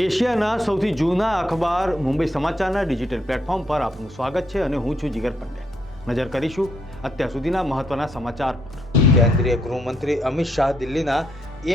એશિયાના સૌથી જૂના અખબાર મુંબઈ સમાચારના ડિજિટલ પ્લેટફોર્મ પર આપનું સ્વાગત છે અને હું છું જીગર પંડ્યા. નજર કરીશું અત્યાર સુધીના મહત્વના સમાચાર પર. કેન્દ્રીય ગૃહમંત્રી અમિત શાહ દિલ્હીના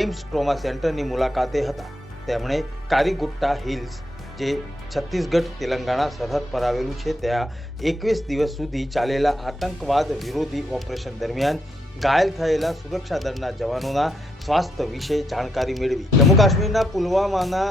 એમ્સ ટ્રોમા સેન્ટરની મુલાકાતે હતા. તેમણે કારીગુટ્ટા હિલ્સ, જે છત્તીસગઢ, તેલંગાણા સરહદ પર આવેલું છે, ત્યાં એકવીસ દિવસ સુધી ચાલેલા આતંકવાદ વિરોધી ઓપરેશન દરમિયાન ઘાયલ થયેલા સુરક્ષા દળના જવાનોના સ્વાસ્થ્ય વિશે જાણકારી મેળવી. જમ્મુ કાશ્મીરના પુલવામાના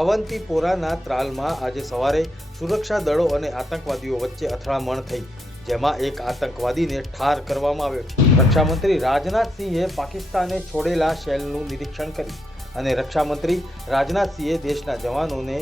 અવંતીપોરાના ત્રાલમાં આજે સવારે સુરક્ષા દળો અને આતંકવાદીઓ વચ્ચે અથડામણ થઈ, જેમાં એક આતંકવાદીને ઠાર કરવામાં આવ્યો છે. રક્ષામંત્રી રાજનાથસિંહે પાકિસ્તાને છોડેલા શેલનું નિરીક્ષણ કર્યું અને રક્ષામંત્રી રાજનાથસિંહે દેશના જવાનોને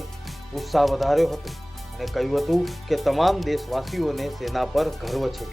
ઉત્સાહ વધાર્યો હતો અને કહ્યું હતું કે તમામ દેશવાસીઓને સેના પર ગર્વ છે.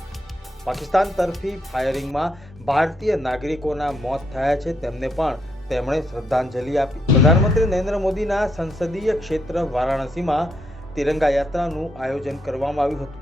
પાકિસ્તાન તરફી ફાયરિંગમાં ભારતીય નાગરિકોના મોત થયા છે, તેમને પણ તેમણે શ્રદ્ધાંજલિ આપી. પ્રધાનમંત્રી નરેન્દ્ર મોદીના સંસદીય ક્ષેત્ર વારાણસીમાં તિરંગા યાત્રાનું આયોજન કરવામાં આવ્યું હતું.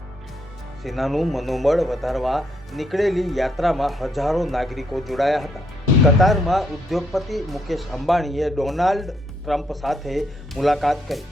સેનાનું મનોબળ વધારવા નીકળેલી યાત્રામાં હજારો નાગરિકો જોડાયા હતા. કતારમાં ઉદ્યોગપતિ મુકેશ અંબાણીએ ડોનાલ્ડ ટ્રમ્પ સાથે મુલાકાત કરી.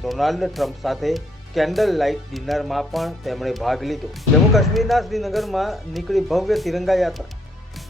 ડોનાલ્ડ ટ્રમ્પ સાથે કેન્ડલ લાઇટ ડિનરમાં પણ તેમણે ભાગ લીધો. જમ્મુ કાશ્મીરના શ્રીનગરમાં નીકળી ભવ્ય તિરંગા યાત્રા.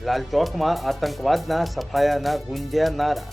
લાલ ચોકમાં આતંકવાદના સફાયાના ગુંજ્યા નારા.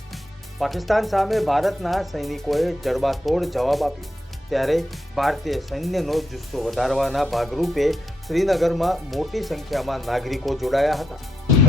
પાકિસ્તાન સામે ભારતના સૈનિકોએ જડબાતોડ જવાબ આપ્યો. ત્યારે ભારતીય સૈન્યનો જુસ્સો વધારવાના ભાગરૂપે શ્રીનગરમાં મોટી સંખ્યામાં નાગરિકો જોડાયા હતા.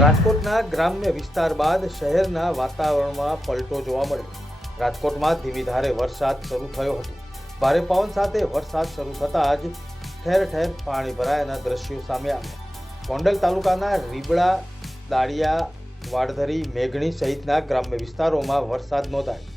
રાજકોટના ગ્રામ્ય વિસ્તાર બાદ શહેરના વાતાવરણમાં પલટો જોવા મળ્યો. રાજકોટમાં ધીમી ધારે વરસાદ શરૂ થયો હતો. ભારે પવન સાથે વરસાદ શરૂ થતાં જ ઠેર ઠેર પાણી ભરાયાના દ્રશ્યો સામે આવ્યા. ગોંડલ તાલુકાના રીબડા દાળિયા, વાડધરી, મેઘણી સહિતના ગ્રામ્ય વિસ્તારોમાં વરસાદ નોંધાયો.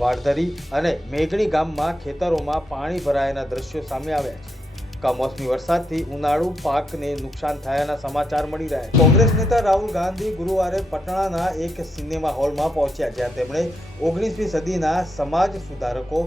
વાડધરી અને મેઘણી ગામમાં ખેતરોમાં પાણી ભરાયાના દ્રશ્યો સામે આવ્યા છે. કમોસમી વરસાદથી ઉનાળુ પાકને નુકસાન થયાના સમાચાર મળી રહ્યા છે. કોંગ્રેસ નેતા રાહુલ ગાંધી ગુરુવારે પટણાના એક સિનેમા હોલમાં પહોંચ્યા, જ્યાં તેમણે ઓગણીસમી સદીના સમાજ સુધારકો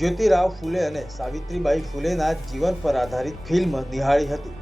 જ્યોતિરાવ ફૂલે અને સાવિત્રીબાઈ ફૂલેના જીવન પર આધારિત ફિલ્મ નિહાળી હતી.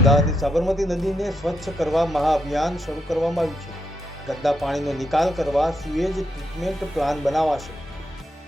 અમદાવાદની સાબરમતી નદીને સ્વચ્છ કરવા મહાઅભિયાન શરૂ કરવામાં આવ્યું છે. ગંદા પાણીનો નિકાલ કરવા સુએજ ટ્રીટમેન્ટ પ્લાન બનાવાશે.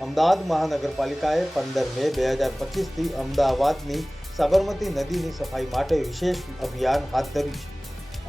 અમદાવાદ મહાનગરપાલિકાએ પંદર મે બે હજાર પચીસથી અમદાવાદની સાબરમતી નદીની સફાઈ માટે વિશેષ અભિયાન હાથ ધર્યું છે.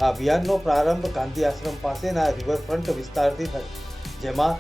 આ અભિયાનનો પ્રારંભ ગાંધી આશ્રમ પાસેના રિવરફ્રન્ટ વિસ્તારથી થયો. જેમાં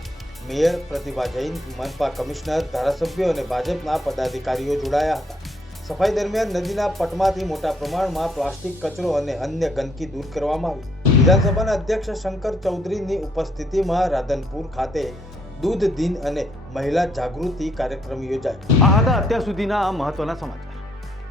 મેયર પ્રતિભા જૈન, મનપા કમિશનર, ધારાસભ્યો અને ભાજપના પદાધિકારીઓ જોડાયા હતા. સફાઈ દરમિયાન નદીના પટમાંથી મોટા પ્રમાણમાં પ્લાસ્ટિક, કચરો અને અન્ય ગંદકી દૂર કરવામાં આવી. વિધાનસભાના અધ્યક્ષ શંકર ચૌધરીની ઉપસ્થિતિમાં રાધનપુર ખાતે દૂધ દિન અને મહિલા જાગૃતિ કાર્યક્રમ યોજાય. આ હતા અત્યાર સુધીના આ મહત્વના સમાચાર.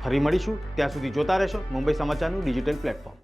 ફરી મળીશું. ત્યાં સુધી જોતા રહેશો મુંબઈ સમાચારનું ડિજિટલ પ્લેટફોર્મ.